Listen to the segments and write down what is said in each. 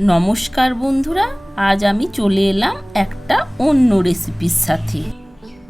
নমস্কার বন্ধুরা, আজ আমি চলে এলাম একটা অন্য রেসিপির সাথে।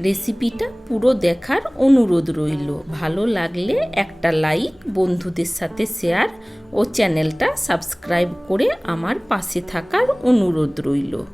রেসিপিটা পুরো দেখার অনুরোধ রইল। ভালো লাগলে একটা লাইক, বন্ধুদের সাথে শেয়ার ও চ্যানেলটা সাবস্ক্রাইব করে আমার পাশে থাকার অনুরোধ রইল।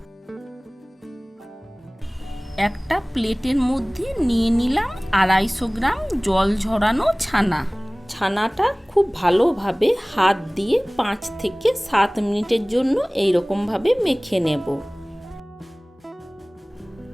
একটা প্লেটের মধ্যে নিয়ে নিলাম আড়াইশো গ্রাম জল ঝরানো ছানা। ছানাটা খুব ভালোভাবে হাত দিয়ে পাঁচ থেকে সাত মিনিটের জন্য এই রকমভাবে মেখে নেব।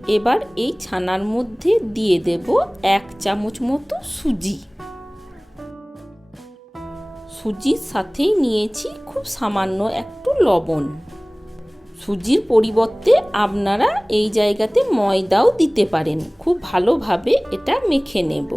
এবার এই ছানার মধ্যে দিয়ে দেব এক চামচ মতো সুজি। সুজির সাথেই নিয়েছি খুব সামান্য একটু লবণ। সুজির পরিবর্তে আপনারা এই জায়গাতে ময়দাও দিতে পারেন। খুব ভালোভাবে এটা মেখে নেব।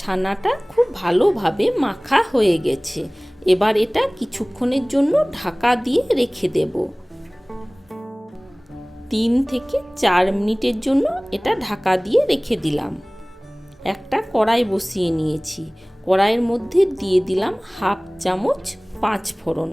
ছানাটা খুব ভালোভাবে মাখা হয়ে গেছে। এবার এটা কিছুক্ষণের জন্য ঢাকা দিয়ে রেখে দেব। তিন থেকে চার মিনিটের জন্য এটা ঢাকা দিয়ে রেখে দিলাম। একটা কড়াই বসিয়ে নিয়েছি। কড়াইয়ের মধ্যে দিয়ে দিলাম হাফ চামচ পাঁচ ফোড়ন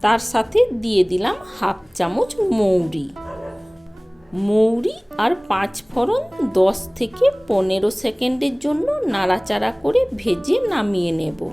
তার সাথে দিয়ে দিলাম হাফ চামচ মৌরি। মৌরি আর পাঁচ ফোড়ন দশ থেকে পনেরো সেকেন্ডের জন্য নাড়াচাড়া করে ভেজে নামিয়ে নেব।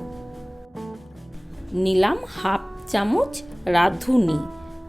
নিলাম হাফ চামচ রাঁধুনি,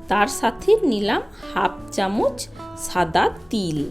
তার সাথে নিলাম হাফ চামচ সাদা তিল।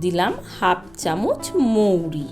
দিলাম হাফ চামচ মৌরি।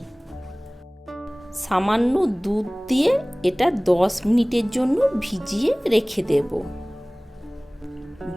সামান্য দুধ দিয়ে এটা দশ মিনিটের জন্য ভিজিয়ে রেখে দেবো।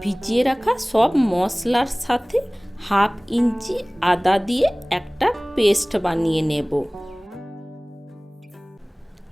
ভিজিয়ে রাখা সব মশলার সাথে হাফ ইঞ্চি আদা দিয়ে একটা পেস্ট বানিয়ে নেব।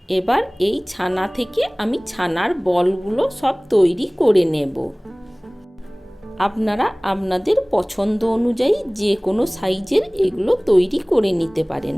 এবার এই ছানা থেকে আমি ছানার বলগুলো সব তৈরি করে নেব। আপনারা আপনাদের পছন্দ অনুযায়ী যে কোনো সাইজের এগুলো তৈরি করে নিতে পারেন।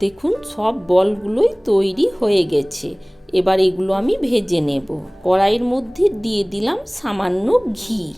দেখুন সব বলগুলোই তৈরি হয়ে গেছে। এবার এগুলো আমি ভেজে নেব। কড়াইয়ের মধ্যে দিয়ে দিলাম সামান্য ঘি।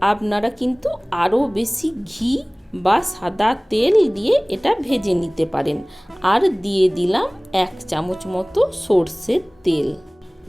আপনারা কিন্তু আরও বেশি ঘি বা সাদা তেল দিয়ে এটা ভেজে নিতে পারেন। আর দিয়ে দিলাম এক চামচ মতো সর্ষের তেল।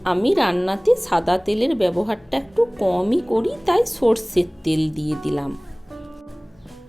আমি রান্নাতে সাদা তেলের ব্যবহারটা একটু কমই করি, তাই সর্ষের তেল দিয়ে দিলাম।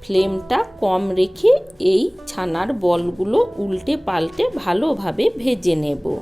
ফ্লেমটা কম রেখে এই ছানার বলগুলো উল্টে পাল্টে ভালোভাবে ভেজে নেব।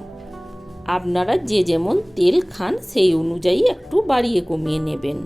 আপনারা যে যেমন তেল খান সেই অনুযায়ী একটু বাড়িয়ে কমিয়ে নেবেন।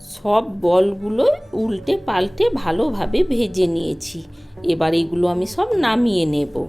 সব বলগুলো উল্টে পাল্টে ভালোভাবে ভেজে নিয়েছি। এবার এগুলো আমি সব নামিয়ে নেব।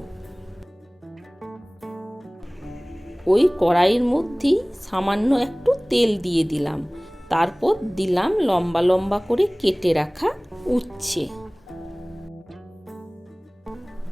ওই কড়াইয়ের মধ্যেই সামান্য একটু তেল দিয়ে দিলাম। তারপর দিলাম লম্বা লম্বা করে কেটে রাখা উচ্ছে।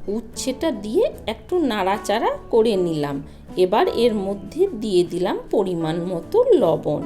উচ্ছেটা দিয়ে একটু নাড়াচাড়া করে নিলাম। এবার এর মধ্যে দিয়ে দিলাম পরিমাণ মতো লবণ।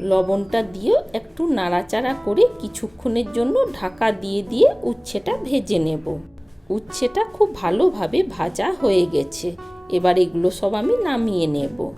লবণটা দিয়েও একটু নাড়াচাড়া করে কিছুক্ষণের জন্য ঢাকা দিয়ে দিয়ে উচ্ছেটা ভেজে নেব। উচ্ছেটা খুব ভালোভাবে ভাজা হয়ে গেছে। এবার এগুলো সব আমি নামিয়ে নেব।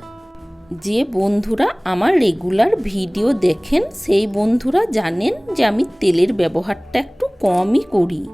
যে বন্ধুরা আমার রেগুলার ভিডিও দেখেন, সেই বন্ধুরা জানেন যে আমি তেলের ব্যবহারটা একটু কমই করি।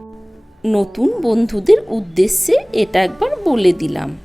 নতুন বন্ধুদের উদ্দেশ্যে এটা একবার বলে দিলাম।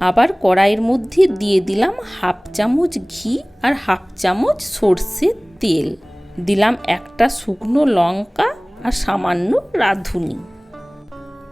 আবার কড়াইয়ের মধ্যে দিয়ে দিলাম হাফ চামচ ঘি আর হাফ চামচ সর্ষের তেল। দিলাম একটা শুকনো লঙ্কা আর সামান্য রাঁধুনি।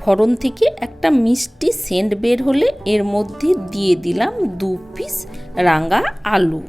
ফড়ন থেকে একটা মিষ্টি সেন্ট বের হলে এর মধ্যে দিয়ে দিলাম দু পিস রাঙা আলু।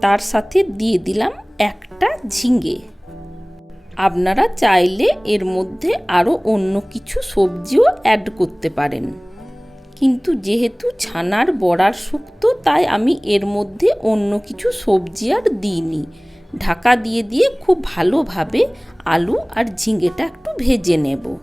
তার সাথে দিয়ে দিলাম একটা ঝিঙে। আপনারা চাইলে এর মধ্যে আরও অন্য কিছু সবজিও অ্যাড করতে পারেন। কিন্তু যেহেতু ছানার বড়ার শুক্তো, তাই আমি এর মধ্যে অন্য কিছু সবজি আর দিইনি। ঢাকা দিয়ে দিয়ে খুব ভালোভাবে আলু আর ঝিঙেটা একটু ভেজে নেব।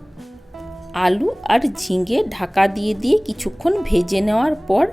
আলু আর ঝিঙে ঢাকা দিয়ে দিয়ে কিছুক্ষণ ভেজে নেওয়ার পর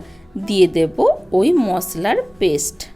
দিয়ে দেব ওই মশলার পেস্ট।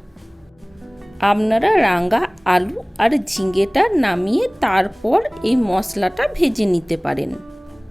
আপনারা রাঙা আলু আর ঝিঙেটা নামিয়ে তারপর এই মশলাটা ভেজে নিতে পারেন।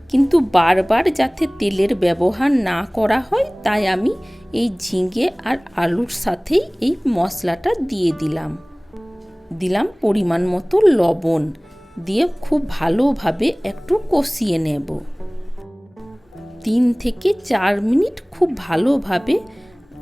কিন্তু বারবার যাতে তেলের ব্যবহার না করা হয়, তাই আমি এই ঝিঙে আর আলুর সাথেই এই মশলাটা দিয়ে দিলাম। দিলাম পরিমাণ মতো লবণ দিয়ে খুব ভালোভাবে একটু কষিয়ে নেব। তিন থেকে চার মিনিট খুব ভালোভাবে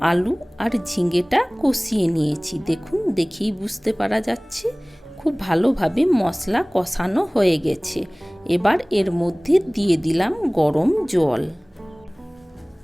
আলু আর ঝিঙেটা কষিয়ে নিয়েছি। দেখুন, দেখেই বুঝতে পারা যাচ্ছে, খুব ভালোভাবে মশলা কষানো হয়ে গেছে। এবার এর মধ্যে দিয়ে দিলাম গরম জল।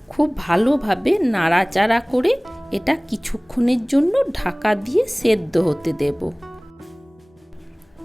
খুব ভালোভাবে নাড়াচাড়া করে এটা কিছুক্ষণের জন্য ঢাকা দিয়ে সেদ্ধ হতে দেব।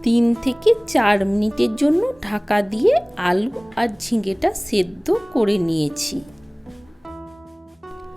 তিন থেকে চার মিনিটের জন্য ঢাকা দিয়ে আলু আর ঝিঙেটা সেদ্ধ করে নিয়েছি।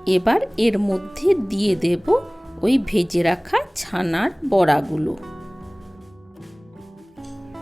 এবার এর মধ্যে দিয়ে দেব ওই ভেজে রাখা ছানার বড়াগুলো।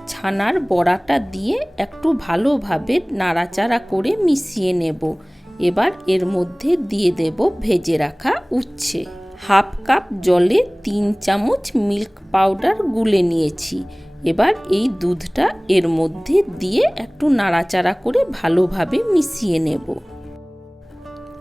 ছানার বড়াটা দিয়ে একটু ভালোভাবে নাড়াচাড়া করে মিশিয়ে নেব। এবার এর মধ্যে দিয়ে দেব ভেজে রাখা উচ্ছে। হাফ কাপ জলে তিন চামচ মিল্ক পাউডার গুলে নিয়েছি। এবার এই দুধটা এর মধ্যে দিয়ে একটু নাড়াচাড়া করে ভালোভাবে মিশিয়ে নেব।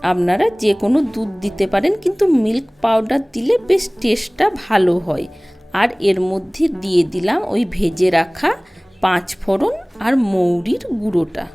আপনারা যে কোনো দুধ দিতে পারেন, কিন্তু মিল্ক পাউডার দিলে বেশ টেস্টটা ভালো হয়। আর এর মধ্যে দিয়ে দিলাম ওই ভেজে রাখা পাঁচ ফোড়ন আর মৌরির গুঁড়োটা।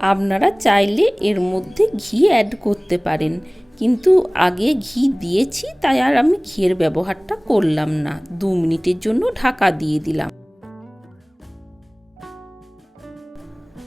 আপনারা চাইলে এর মধ্যে ঘি অ্যাড করতে পারেন। কিন্তু আগে ঘি দিয়েছি, তাই আর আমি ঘিয়ের ব্যবহারটা করলাম না। দু মিনিটের জন্য ঢাকা দিয়ে দিলাম।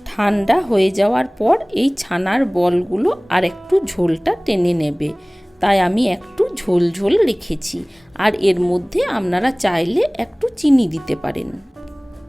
ঠান্ডা হয়ে যাওয়ার পর এই ছানার বলগুলো আর একটু ঝোলটা টেনে নেবে। তাই আমি একটু ঝোল ঝোল রেখেছি। আর এর মধ্যে আপনারা চাইলে একটু চিনি দিতে পারেন।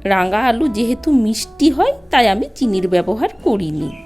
রাঙা আলু যেহেতু মিষ্টি হয়, তাই আমি চিনির ব্যবহার করিনি।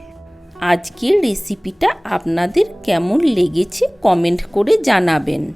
আজকের রেসিপিটা আপনাদের কেমন লেগেছে কমেন্ট করে জানাবেন।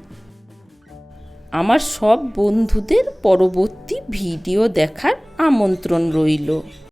আমার সব বন্ধুদের পরবর্তী ভিডিও দেখার আমন্ত্রণ রইল।